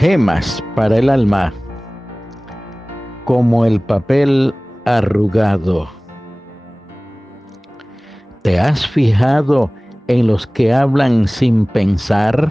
gemas para el alma, como el papel arrugado. ¿Te has fijado en los que hablan sin pensar?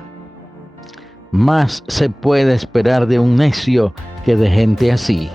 Más se puede esperar de un necio que de gente así.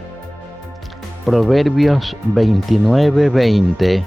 Proverbios 29:20,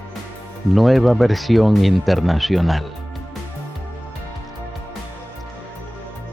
nueva versión internacional.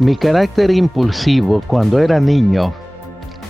Mi carácter impulsivo cuando era niño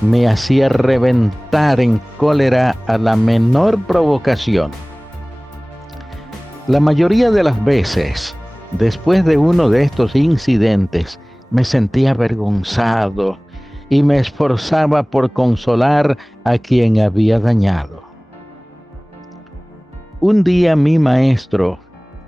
me hacía reventar en cólera a la menor provocación. La mayoría de las veces, después de uno de estos incidentes, me sentía avergonzado y me esforzaba por consolar a quien había dañado. Un día mi maestro,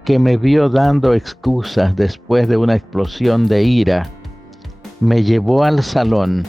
que me vio dando excusas después de una explosión de ira, me llevó al salón,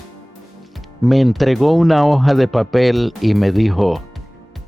me entregó una hoja de papel y me dijo,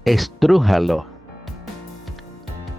estrújalo.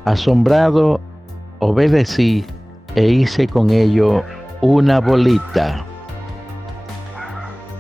Asombrado, obedecí e hice con ello una bolita.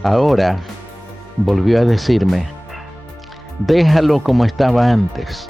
Ahora volvió a decirme, déjalo como estaba antes.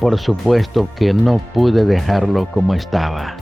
Por supuesto que no pude dejarlo como estaba.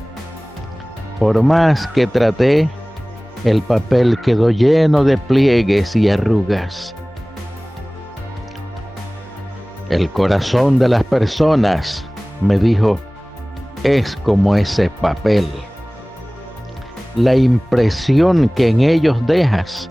Por más que traté, el papel quedó lleno de pliegues y arrugas. El corazón de las personas, me dijo, es como ese papel. La impresión que en ellos dejas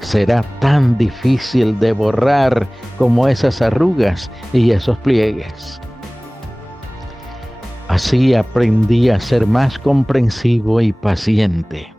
será tan difícil de borrar como esas arrugas y esos pliegues. Así aprendí a ser más comprensivo y paciente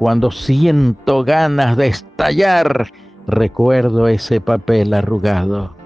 cuando siento ganas de estallar, recuerdo ese papel arrugado.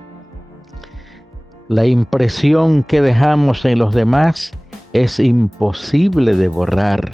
La impresión que dejamos en los demás es imposible de borrar,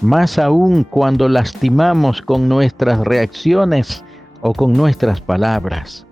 más aún cuando lastimamos con nuestras reacciones o con nuestras palabras.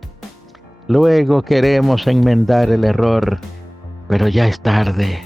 Luego queremos enmendar el error, pero ya es tarde.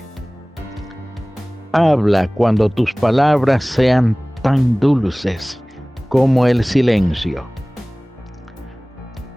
Habla cuando tus palabras sean tan dulces como el silencio.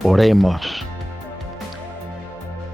Oremos.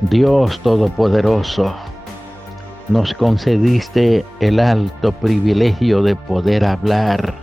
Dios Todopoderoso, nos concediste el alto privilegio de poder hablar.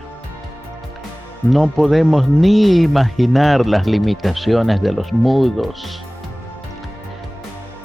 No podemos ni imaginar las limitaciones de los mudos.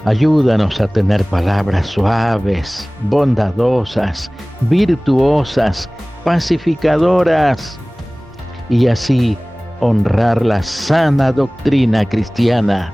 Ayúdanos a tener palabras suaves, bondadosas, virtuosas, pacificadoras y así honrar la sana doctrina cristiana.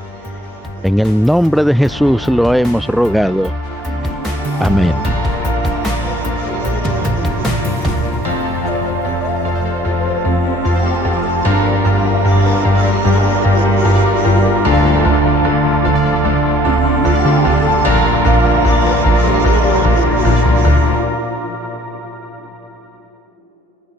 En el nombre de Jesús lo hemos rogado. Amén.